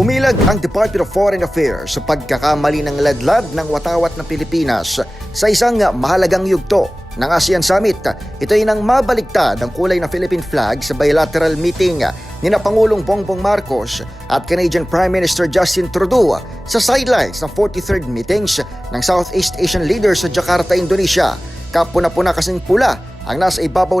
Umilag ang Department of Foreign Affairs sa pagkakamali ng ladlad ng watawat ng Pilipinas sa isang mahalagang yugto ng ASEAN Summit. Ito ay nang mabaligtad ang kulay ng Philippine flag sa bilateral meeting ni na Pangulong Bongbong Marcos at Canadian Prime Minister Justin Trudeau sa sidelines ng 43rd meetings ng Southeast Asian leaders sa Jakarta, Indonesia. Kapuna-puna kasing pula ang nasa ibabaw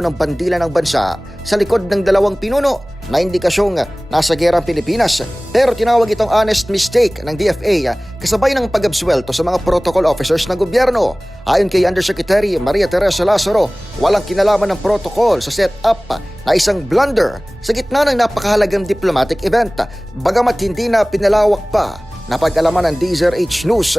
ng bandila ng bansa sa likod ng dalawang pinuno na indikasyong nasa gera ang Pilipinas. Pero tinawag itong honest mistake ng DFA kasabay ng pag-absuelto sa mga protocol officers ng gobyerno. Ayon kay Undersecretary Maria Teresa Lazaro, walang kinalaman ng protocol sa setup na isang blunder sa gitna ng napakahalagang diplomatic event. Bagamat hindi na pinalawak pa Napag-alaman ng DZRH News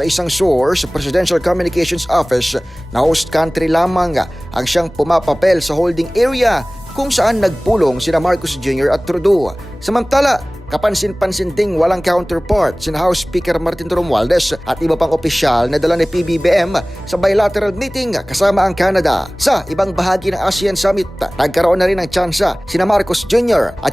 sa isang source Presidential Communications Office na host country lamang ang siyang pumapapel sa holding area kung saan nagpulong sina Marcos Jr. at Trudeau. Samantala, kapansin-pansin ding walang counterpart sina House Speaker Martin Romualdez at iba pang opisyal na dala ni PBBM sa bilateral meeting kasama ang Canada. Sa ibang bahagi ng ASEAN Summit, nagkaroon na rin ng tsansa sina Marcos Jr. at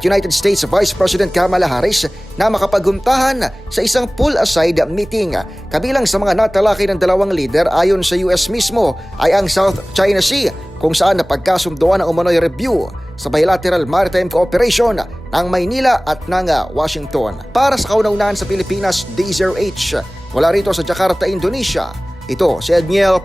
United States Vice President Kamala Harris na makapaghuntahan sa isang pull-aside meeting. Kabilang sa mga natalakay ng dalawang leader ayon sa US mismo ay ang South China Sea kung saan napagkasunduan ang umano'y review sa bilateral maritime cooperation ng Maynila at ng Washington. Para sa kaunaunan sa Pilipinas, D0H, mula rito sa Jakarta, Indonesia, ito si Edniel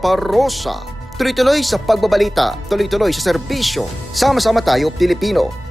Parrosa. Tuloy-tuloy sa pagbabalita, tuloy-tuloy sa serbisyo. Sama-sama tayo, Pilipino.